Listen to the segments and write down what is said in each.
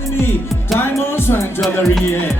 သမီး Diamond Swan Jewelry ရဲ့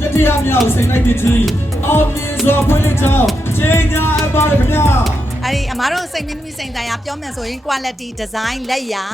တတိယမြောက်စိန်လိုက်ပစ္စည်းအောင်မြင်စွာဖွင့်လှစ်ကြောင်းချိန်ညာအပ်ပါတယ်ခင်ဗျာအဲ့ဒီအမားတို့စိတ်မင်းသမီးစိန်တိုင်းကပြောမယ်ဆိုရင် quality design လက်ရာ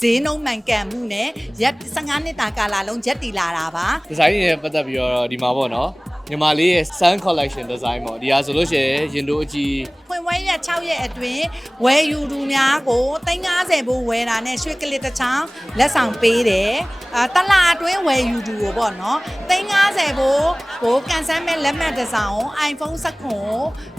ဈေးနှုန်းမှန်ကန်မှုနဲ့ရက်15နှစ်တာကာလလုံးရက်တည်လာတာပါ ဒီဇိုင်းနဲ့ပတ်သက်ပြီးတော့ဒီမှာပေါ့နော် ညီမလေးရဲ့ Sun Collection Design ပေါ့ဒီဟာဆိုလို့ရှိရင်ရင်တို့အကြီးဖွင့်ပွဲရက်6ရက်အတွင်းဝယ်ယူသူများကို350ဘိုးဝယ်တာနဲ့ရွှေကလစ်တစ်ချောင်းလက်ဆောင်ပေးတယ်အာတလအတွင်းဝယ်ယူသူကိုပေါ့နော်350ဘိုးကိုကန်ဆယ်မဲ့လက်မှတ်တစ်စောင် iPhone 7ကို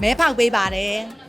မဲဖောက်ပေးပါတယ်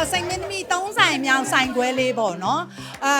တော့ဒီဟာကတော့စိတ်မင်းသမီး၃ဆိုင်မြောင်ဆိုင်ခွဲလေးပေါ့နော်အာ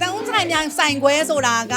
၃ဆိုင်မြောင်ဆိုင်ခွဲဆိုတာက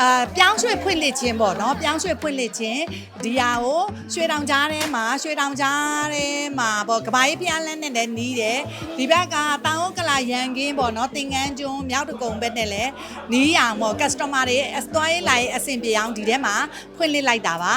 အာပြောင်းရွှေ့ဖွင့်လှစ်ခြင်းပေါ့နော်ပြောင်းရွှေ့ဖွင့်လှစ်ခြင်းဒီဟာကိုရွှေတောင်ကြားထဲမှာရွှေတောင်ကြားထဲမှာပေါ့ကဘာကြီးဖျားလန်းနဲ့လည်းနီးတယ်ဒီဘက်ကတောင်ဥက္ကလာရန်ကင်းပေါ့နော်တင်ငန်းကျွန်းမြောက်တကုံဘက်နဲ့လည်းနီးရအောင်ပေါ့ customer တွေအသွားရေးလာရေးအဆင်ပြေအောင်ဒီထဲမှာဖွင့်လှစ်လိုက်တာပါ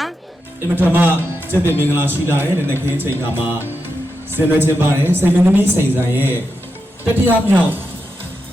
အင်မတန်မှစက်တင်မင်္ဂလာရှိလာတဲ့လက်နက်ခင်းချိန်ခါမှာ ဆင်နွှဲခြင်းပါတယ်စိန်မင်းသမီးစိန်ဆိုင်ရဲ့တတိယမြောက်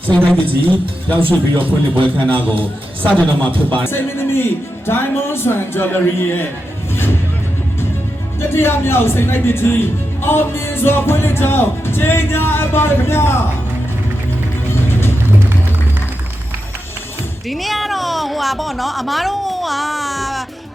စိန်တိုင်းပစ္စည်းရောက်ရှိပြီးတော့ဖွင့်လှစ်ပွဲခမ်းနားကိုစတင်တော့မှာဖြစ်ပါတယ်စိန်မင်းသမီး Diamond Swan Jewelry ရဲ့တတိယမြောက်စိန်တိုင်းပစ္စည်းအောင်မြင်စွာဖွင့်လှစ်ကြောင်းချိန်ညာအပ်ပါတယ်ခင်ဗျာဒီနေ့ကတော့ဟိုဟာပေါ့နော်အမားတို့ဟာ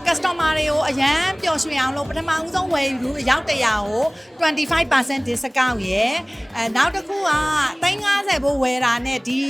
customer တွေကိုအရန်ပျော်ရွှင်အောင်လို့ပထမဦးဆုံးဝယ်ယူအရောက်တရာကို25% discount ရယ်အဲနောက်တစ်ခုက350ဘိုးဝယ်တာနဲ့ဒီ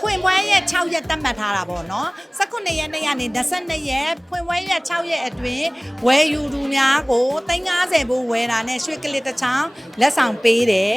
ဖွင့်ပွဲရဲ့6ရက်တတ်မှတ်ထားတာပေါ့နော်19ရက်နေ့ကနေ22ရက်ဖွင့်ပွဲရဲ့6ရက်အတွင်းဝယ်ယူသူများကို350ဘိုးဝယ်တာနဲ့ရွှေကလစ်တစ်ချောင်းလက်ဆောင်ပေးတယ်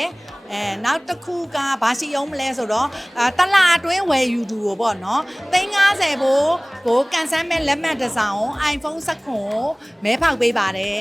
အဲနောက်တစ်ခုကဘာရှိအောင်မလဲဆိုတော့အာတလာအတွင်းဝယ်ယူသူကိုပေါ့နော်350ဘိုးကိုကန်ဆယ်မဲ့လက်မှတ်တစ်စောင် iPhone 7ကိုမဲဖောက်ပေးပါတယ်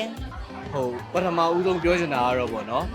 ဟုတ်ပထမဦးဆုံးပြောချင်တာကတော့ပေါ့နော်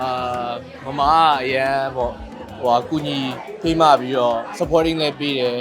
အာမမကအရန်ပေါ့ဟိုဟာကုညီဖေးမပြီးတော့ supporting လည်းပေးတယ်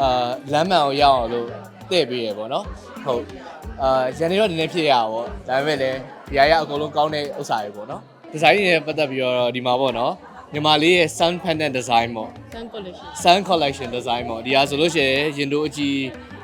အာလမ်းမှန်ကိုရောက်အောင်လို့တည့်ပေးတယ်ပေါ့နော်ဟုတ်အာရန်နေတော့နည်းနည်းဖြစ်ရတာပေါ့ဒါပေမဲ့လည်းဒီဟာရအကုန်လုံးကောင်းတဲ့ဥစ္စာတွေပေါ့နော် ဒီဇိုင်းနဲ့ပတ်သက်ပြီးတော့ဒီမှာပေါ့နော်ညီမလေးရဲ့ sun pendant design ပေါ့ Sun collection sun collection design ပေါ့ဒီဟာဆိုလို့ရှိရင်ရင်တို့အကြီး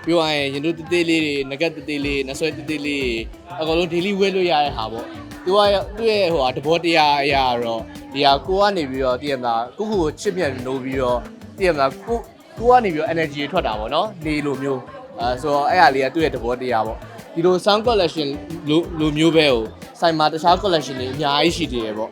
ပြောရရင်ရင်တို့တေးသေးလေးတွေငကတ်တေးသေးလေးနဆွဲတေးသေးလေးတွေအကုန်လုံး daily wear လို့ရတဲ့ဟာပေါ့သူကသူ့ရဲ့ဟိုဟာတဘောတရားအရာတော့ဒီဟာကိုကနေပြီးတော့တည်ရမလားကိုကိုကိုချစ်မြတ်လို့ပြီးတော့တည်ရမလားကိုကိုကနေပြီးတော့ energy ထွက်တာပေါ့နော်နေလိုမျိုးအဲဆိုတော့အဲ့ဟာလေးကသူ့ရဲ့တဘောတရားပေါ့ဒီလို sun collection လိုလိုမျိုးပဲဟို စိုင်မှာတခြား collection တွေအများကြီးရှိသေးတယ်ပေါ့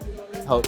ဟုတ်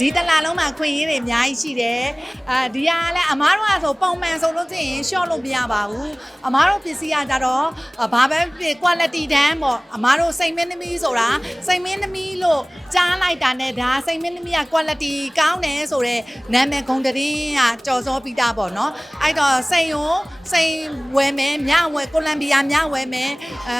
ဒီတလာလုံးမှာခွင့်ရည်တွေအများကြီးရှိတယ်အာဒီဟာလည်းအမားတို့ကဆိုပုံမှန်ဆိုလို့ရှိရင် short လို့မရပါဘူးအမားတို့ပစ္စည်းကကြတော့အာဘာပဲဖြစ် quality တန်းပေါ့အမားတို့စိတ်မင်းသမီးဆိုတာစိတ်မင်းသမီးလို့ ကြားလိုက်တာနဲ့ဒါစိတ်မင်းသမီးက quality ကောင်းတယ်ဆိုတော့နာမည်ဂုဏ်သတင်းကကြော်စောပြီးသားပေါ့နော်အဲ့တော့စိတ်ရောစိတ်ဝယ်မယ်မြဝယ်ကိုလံဘီယာမြဝယ်မယ်အဲ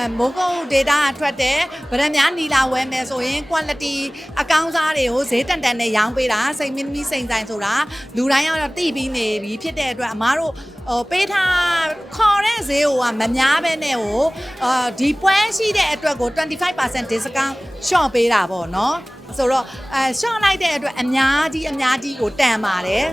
မိုးကုတ် data ကထွက်တယ်ဗရမများနီလာဝယ်မယ်ဆိုရင် quality အကောင်းစားတွေကိုဈေးတန်တန်နဲ့ရောင်းပေးတာစိတ်မင်းမီစိန်ဆိုင်ဆိုတာလူတိုင်းကတော့တိပြီးနေပြီဖြစ်တဲ့အတွက်အမားတို့ဟိုပေးထားခေါ်တဲ့ဈေးကိုကမများပဲနဲ့ဟိုအာဒီပွဲရှိတဲ့အတွက်ကို25% discount ရှော့ပေးတာပေါ့နော်ဆိုတော့အဲရှော့လိုက်တဲ့အတွက်အများကြီးအများကြီးကိုတန်ပါတယ်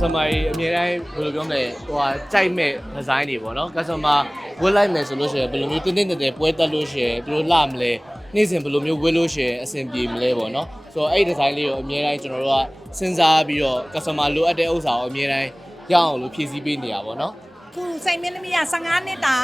customer တွေအမြဲတမ်းဘယ်လိုပြောမလဲဟိုဟာကြိုက်မဲ့ design တွေပေါ့နော် customer ဝယ်လိုက်မယ်ဆိုလို့ရှိရင်ဘယ်လိုမျိုးတင်းတင်းတက်တက်ပွဲတက်လို့ရှိရင်သူတို့လှမလဲနေ့စဉ်ဘယ်လိုမျိုးဝယ်လို့ရှိရင်အဆင်ပြေမလဲပေါ့နော်ဆိုတော့အဲ့ဒီ design လေးကိုအမြဲတမ်းကျွန်တော်တို့ကစဉ်းစားပြီးတော့ customer လိုအပ်တဲ့ဥစ္စာကိုအမြဲတမ်းရအောင်လို့ဖြည့်ဆည်းပေးနေရပါတော့ခုစိတ်မင်းသမီးက15နှစ်တာ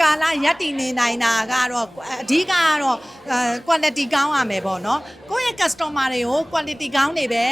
ကာလရက်တည်နေနိုင်တာကတော့အဓိကကတော့အဲ quality ကောင်းရမယ်ပေါ့နော်ကိုယ့်ရဲ့ customer တွေကို quality ကောင်းနေပဲ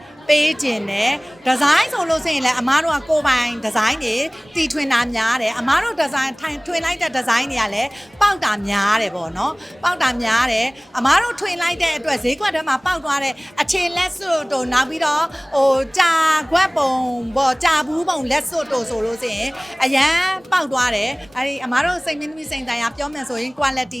ပေးခြင်းတယ်ဒီဇိုင်းဆိုလို့ဆိုရင်လည်းအမားတို့ကကိုယ်ပိုင်ဒီဇိုင်းတွေတီထွင်တာများတယ်အမားတို့ဒီဇိုင်းထိုင်ထွင်လိုက်တဲ့ဒီဇိုင်းတွေကလည်းပေါက်တာများတယ်ပေါ့နော်ပေါက်တာများတယ်အမားတို့ထွင်လိုက်တဲ့အတွက်ဈေးကွက်ထဲမှာပေါက်သွားတဲ့အခြေလက်စွပ်တို့နောက်ပြီးတော့ဟိုကြာခွက်ပုံပေါ့ကြာဘူးပုံလက်စွပ်တို့ဆိုလို့ဆိုရင်အရန်ပေါက်သွားတယ်အဲဒီအမားတို့စိတ်မင်းသမီးစိန်တိုင်းကပြောမယ်ဆိုရင် quality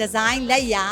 design လက်ရာ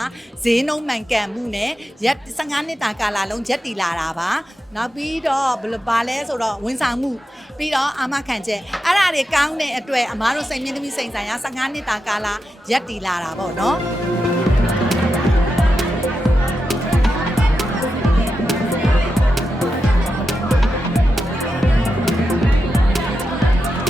ဈေးနှုန်းမှန်ကန်မှုနဲ့ရက်15နှစ်တာကာလလုံးရက်တည်လာတာပါနောက်ပြီးတော့ဘယ်လိုပါလဲဆိုတော့ဝန်ဆောင်မှုပြီးတော့အာမခံချက်အဲ့ဒါတွေကောင်းတဲ့အတွက်အမားတို့စိတ်မင်းသမီးစိန်ဆိုင်က15နှစ်တာကာလရက်တည်လာတာပေါ့နော်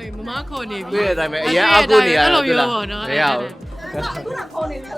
ဟေးဟိုမမခေါ်နေပြီတွေ့တဲ့အတိုင်းပဲအရင်အကူနေရအဲ့လိုတွေ့မျိုးလားပေါ့နော်မရဘူး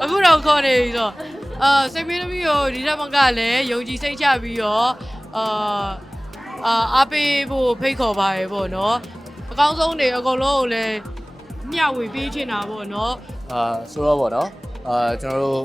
အခုတော့ခေါ်နေပြီဆိုအာစိတ်မင်းသမီးကိုဒီတက်မကလည်းယုံကြည်စိတ်ချပြီးတော့အာအာအားပေးဖို့ဖိတ်ခေါ်ပါရပေါ့နော်အကောင်းဆုံးတွေအကုန်လုံးကိုလည်းမျှဝေပေးချင်တာပေါ့နော်အာဆိုတော့ဗောနော်အာကျွန်တော်တို့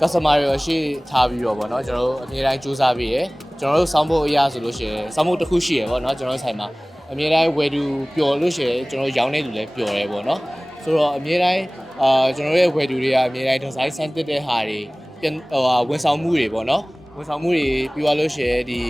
customer တွေရှိထားပြီးတော့ဗောနော်ကျွန်တော်တို့အမြဲတမ်းစူးစမ်းပြီးရယ်ကျွန်တော်တို့စောင်းဖို့အရာဆိုလို့ရှိရင်စောင်းဖို့တစ်ခုရှိရယ်ဗောနော်ကျွန်တော်တို့ဆိုင်မှာ အမြဲတမ်းဝယ်သူပျော်လို့ရှိရင်ကျွန်တော်တို့ရောင်းနေသူလည်းပျော်တယ်ဗောနော်ဆိုတော့အမြဲတမ်းအာကျွန်တော်တို့ရဲ့ဝယ်သူတွေကအမြဲတမ်း design ဆန်းတက်တဲ့ဟာတွေပြန်ဟိုဟာဝန်ဆောင်မှုတွေဗောနော်ဝန်ဆောင်မှုတွေပြီးသွားလို့ရှိရင်ဒီ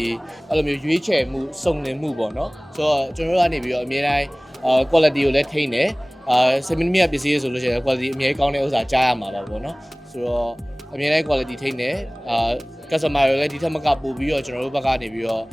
အဲ့လိုမျိုးရွေးချယ်မှုစုံလင်မှုပေါ့နော်ဆိုတော့ကျွန်တော်တို့ကနေပြီးတော့အမြဲတမ်းအာ quality ကိုလည်းထိန်းတယ်အာစမင်းမီးပစ္စည်းတွေဆိုလို့ရှိရင် quality အမြဲကောင်းတဲ့ဥစ္စာကြားရမှာပါပေါ့နော်ဆိုတော့အမြဲတမ်း quality ထိန်းတယ်အာ customer တွေလည်းဒီထက်မကပို့ပြီးတော့ကျွန်တော်တို့ဘက်ကနေပြီးတော့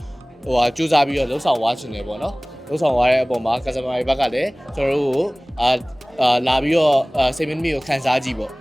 ဟိုဟာစူးစမ်းပြီးတော့လှုပ်ဆောင်သွားချင်တယ်ပေါ့နော်လှုပ်ဆောင်သွားတဲ့အပေါ်မှာ customer တွေဘက်ကလည်းကျွန်တော်တို့ကိုအာအာလာပြီးတော့အာစမင်းမီးကိုခန်းစားကြည့်ပေါ့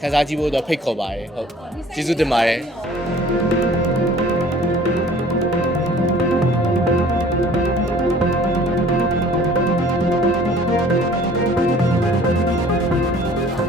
ခန်းစားကြည့်ဖို့တော့ဖိတ်ခေါ်ပါတယ်ဟုတ်ကျေးဇူးတင်ပါတယ်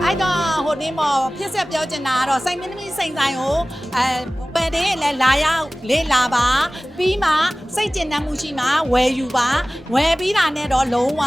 အဲ့တော့ဟိုနေ့မော်ဖြစ်ဆက်ပြောချင်တာကတော့စိတ်မင်းသမီးစိန်ဆိုင်ကိုအဲ ပယ်တဲ့လည်းလာရောက်လေးလာပါပြီးမှစိတ်ကျဉ်နှံမှုရှိမှဝယ်ယူပါဝယ်ပြီးတာနဲ့တော့လုံးဝ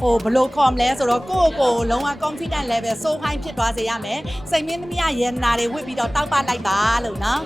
ဟိုဘယ်လိုခေါ်မလဲဆိုတော့ကိုယ့်ကိုယ်လုံးဝ confident level so high ဖြစ်သွားစေရမယ်စိတ်မင်းသမီးကရန်နာတွေဝစ်ပြီးတော့တောက်ပလိုက်ပါလို့နော်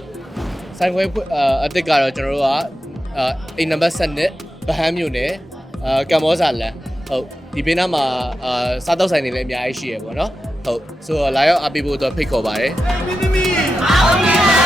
ဆိုင်ခွဲဖွင့်အာအတစ်ကတော့ကျွန်တော်တို့ကအာအိမ်နံပါတ်7နဲ့ဗဟန်းမြို့နယ်အာကမ္ဘောဇာလန်ဟုတ်ဒီဘေးနားမှာအာစားတော့ဆိုင်တွေလည်းအများကြီးရှိရပေါ့နော်ဟုတ်ဆိုတော့လာရောက်အားပေးဖို့အတွက်ဖိတ်ခေါ်ပါတယ်အောင်မြင်ပါ